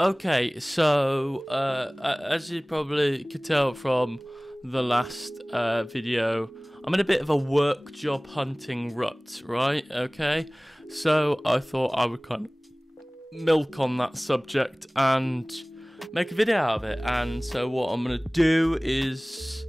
Okay, so uh, as you probably could tell from the last uh, video, I'm in a bit of a work job hunting rut, right? Okay, so I thought I would kind of milk on that subject and make a video out of it. And so what I'm gonna do is,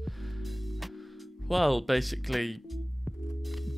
well, basically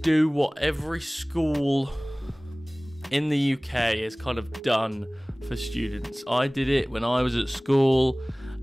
do what every school in the UK has kind of done for students. I did it when I was at school,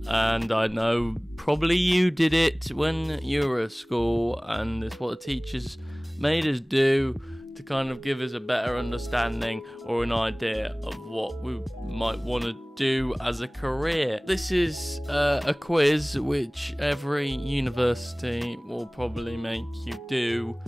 and I know probably you did it when you were at school, and it's what the teachers made us do to kind of give us a better understanding or an idea of what we might want to do as a career. This is uh, a quiz which every university will probably make you do,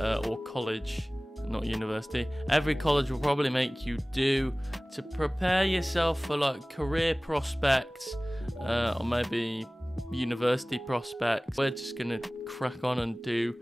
uh, or college not university. Every college will probably make you do to prepare yourself for like career prospects uh, or maybe university prospects. We're just gonna crack on and do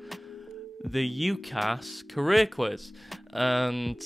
the UCAS career quiz, and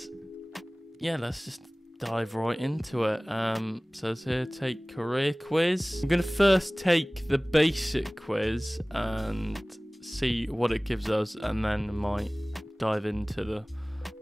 yeah, let's just dive right into it. Um, says here, take career quiz. I'm gonna first take the basic quiz and see what it gives us, and then might dive into the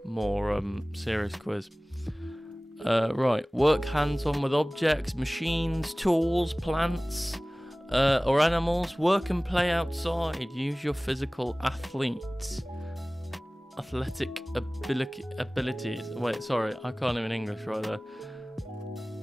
more um, serious quiz. Uh, right, work hands on with objects, machines, tools, plants, uh, or animals. Work and play outside. Use your physical athlete, athletic ability, abilities. Wait, sorry, I can't even English right there.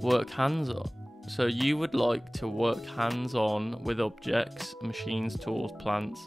Work hands on. So you would like to work hands on with objects, machines, tools, plants,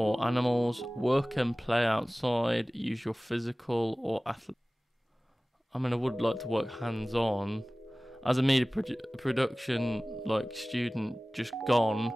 or animals, work and play outside, use your physical or athletic. I mean, I would like to work hands on. As a media production like student, just gone,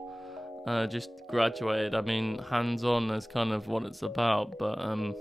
uh, just graduated. I mean, hands on is kind of what it's about, but um,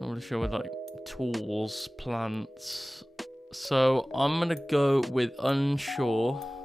not really sure with like tools, plants. So I'm gonna go with unsure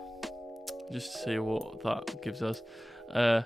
just to see what that gives us. Uh,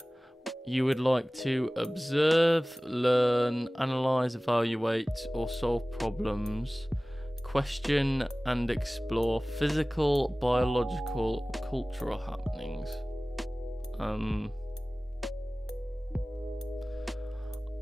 you would like to observe, learn, analyze, evaluate, or solve problems, question and explore physical, biological, cultural happenings. Um,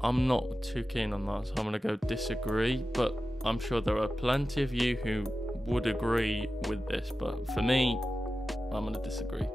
I'm not too keen on that, so I'm going to go disagree, but I'm sure there are plenty of you who would agree with this, but for me, I'm going to disagree.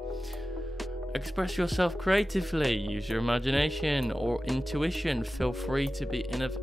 Express yourself creatively, use your imagination or intuition. Feel free to be innovative.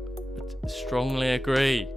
Strongly agree.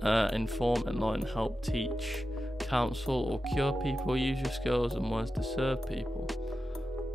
Uh, inform, enlighten, help, teach, counsel, or cure people. Use your skills and words to serve people.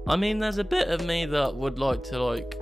I mean, there's a bit of me that would like to like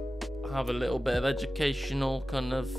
have a little bit of educational kind of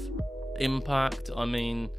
impact. I mean,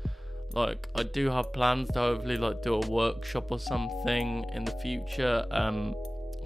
like I do have plans to hopefully like do a workshop or something in the future um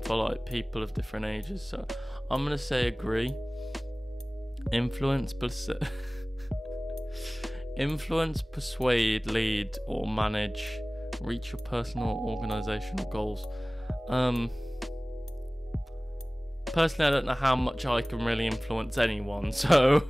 for like people of different ages. So I'm gonna say agree. Influence persu- influence persuade lead or manage. Reach your personal organizational goals. Um personally I don't know how much I can really influence anyone so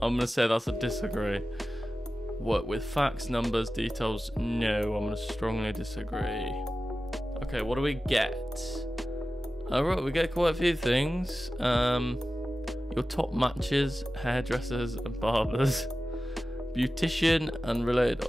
I'm gonna say that's a disagree Work with facts, numbers, details? No, I'm going to strongly disagree. Okay, what do we get? Alright, we get quite a few things. Um, your top matches, hairdressers and barbers, beautician and related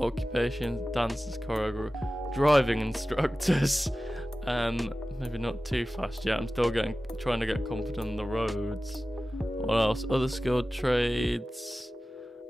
occupations, dancers, choreographers, driving instructors. Um, maybe not too fast yet. I'm still getting trying to get confident on the roads. What else? Other skilled trades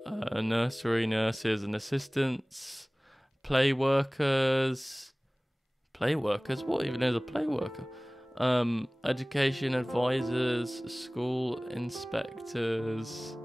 uh, nursery nurses and assistants, play workers, play workers. What even is a play worker? Um, education advisors, school inspectors,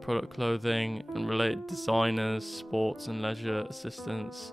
product clothing and related designers, sports and leisure assistants,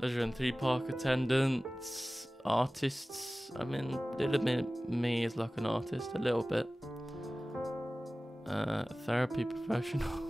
leisure and theme park attendants, artists. I mean, little bit me is like an artist, a little bit. Uh, therapy professional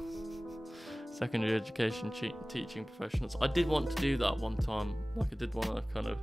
secondary education teaching professionals. I did want to do that one time. Like I did want to kind of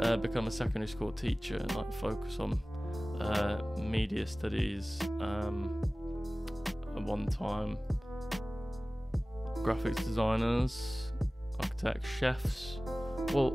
uh, become a secondary school teacher and like focus on uh, media studies um, one time, graphics designers, architects, chefs. Well,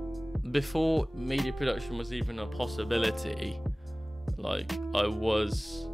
before media production was even a possibility, like I was,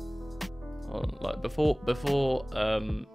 uh, like before before um,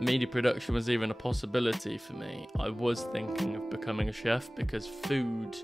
media production was even a possibility for me, I was thinking of becoming a chef because food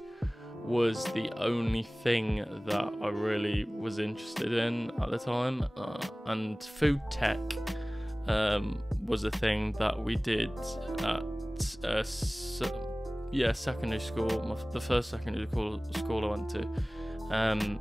was the only thing that I really was interested in at the time, uh, and food tech um, was a thing that we did at uh, yeah secondary school, the first secondary school school I went to. Um,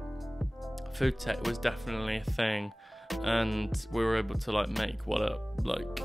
food tech was definitely a thing, and we were able to like make what a like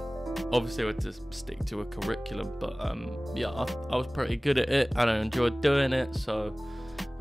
obviously I had to stick to a curriculum, but um, yeah, I, I, was pretty good at it and I enjoyed doing it. So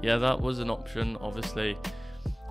yeah, that was an option. Obviously,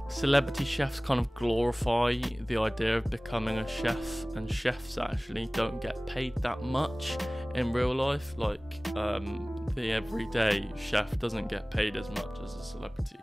celebrity chefs kind of glorify the idea of becoming a chef, and chefs actually don't get paid that much in real life. Like um, the everyday chef doesn't get paid as much as a celebrity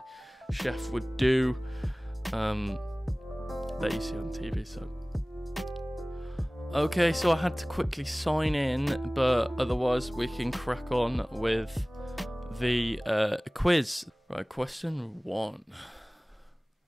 chef would do. Um, that you see on TV. So Okay, so I had to quickly sign in, but otherwise we can crack on with the uh, quiz. Right, question one.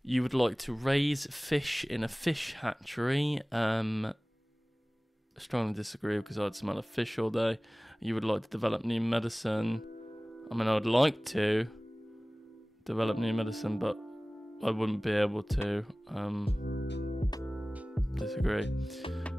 You would like to raise fish in a fish hatchery. Um, strongly disagree because I'd smell of fish all day. You would like to develop new medicine. I mean, I would like to develop new medicine, but I wouldn't be able to. Um, disagree.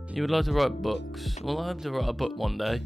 You would like to write books. Well, I hope to write a book one day.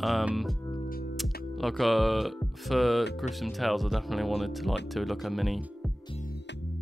Um, like uh, for gruesome tales, I definitely wanted to like do like a mini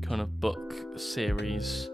kind of book series,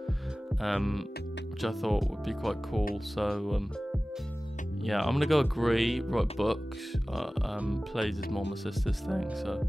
um, which I thought would be quite cool. So um, yeah, I'm gonna go agree. Write books. Uh, um, plays is more my sister's thing, so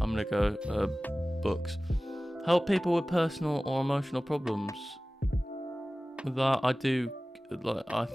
I'm gonna go uh, books. Help people with personal or emotional problems. That I do like I,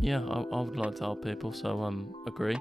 yeah, I, I would like to help people, so um, agree.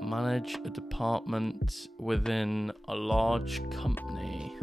Manage a department within a large company.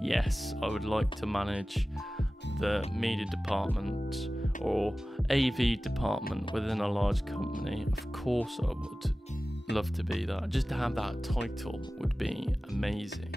Yes, I would like to manage the media department or AV department within a large company. Of course, I would love to be that. Just to have that title would be amazing.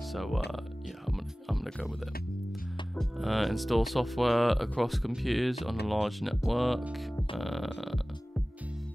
So uh, yeah, I'm gonna I'm gonna go with it. Uh, install software across computers on a large network. Uh,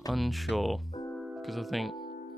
unsure, because I think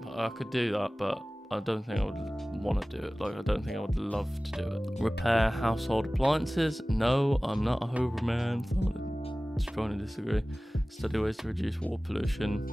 I could do that, but I don't think I would want to do it. Like, I don't think I would love to do it. Repair household appliances? No, I'm not a Hoover man. So I'm to strongly disagree. Study ways to reduce water pollution.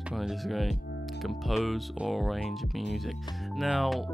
Strongly disagree. Compose or arrange music. Now,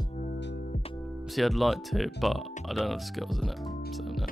See, I'd like to, but I don't have the skills in it. So, no.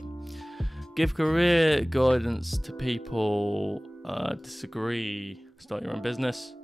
Give career guidance to people. Uh, disagree. Start your own business.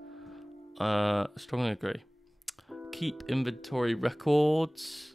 Uh, strongly agree. Keep inventory records.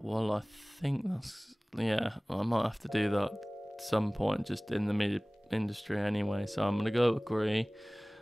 Well, I think that's. Yeah, I might have to do that at some point, just in the media industry anyway. So I'm to go agree.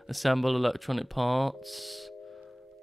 Assemble electronic parts.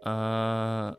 Uh,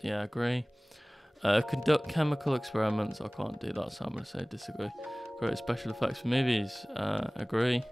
yeah, agree. Uh, conduct chemical experiments. I can't do that, so I'm gonna say disagree. Create special effects for movies. Uh, agree.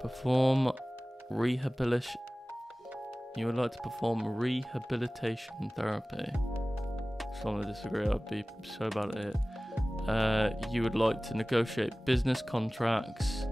Perform rehabilitation. You would like to perform rehabilitation therapy. Strongly disagree. I'd be so bad at it. Uh, you would like to negotiate business contracts.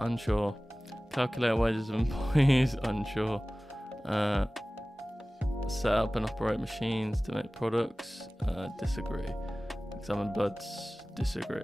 Unsure. Calculate wages of employees. Unsure. Uh, set up and operate machines to make products. Uh, disagree. Examine buds. Disagree.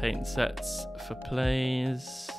Paint sets for plays.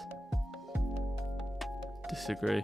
Disagree.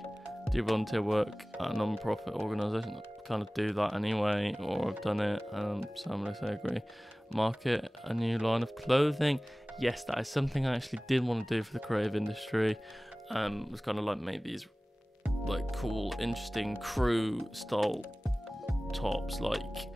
Do volunteer work at a non-profit organisation? Kind of do that anyway, or I've done it. Um, so I'm gonna say agree. Market a new line of clothing. Yes, that is something I actually did want to do for the creative industry. Um, was kind of like make these like cool, interesting crew style tops. Like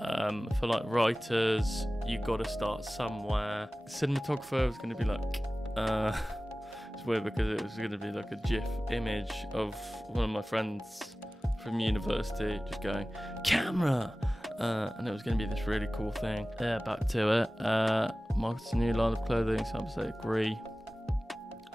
um, for like writers, you got to start somewhere. Cinematographer was going to be like uh, it's weird because it was going to be like a GIF image of one of my friends from university just going, camera! Uh, and it was going to be this really cool thing. Yeah, back to it. Uh, markets a new line of clothing, some say agree.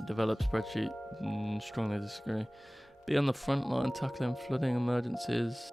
Develop spreadsheet, mm, strongly disagree. Be on the front line tackling flooding emergencies.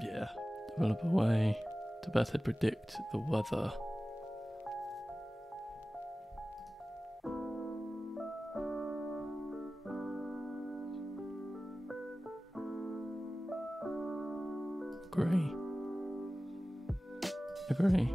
Yeah. Develop a way to better predict the weather. Agree. Agree.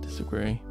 Disagree.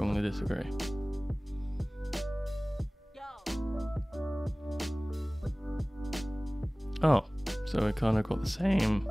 Strongly disagree. Oh, so we kind of got the same.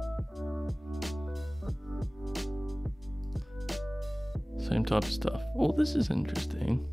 Same type of stuff. Oh, this is interesting.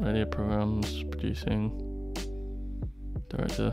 Radio programs, producing, director,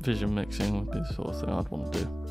vision mixing would be the sort of thing I'd want to do.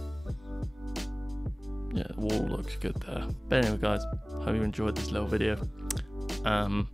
Yeah, the wall looks good there. But anyway, guys, hope you enjoyed this little video. Um,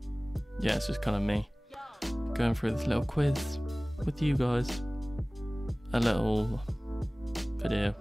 yeah, it's just kind of me going through this little quiz with you guys. A little video.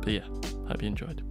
But yeah, hope you enjoyed.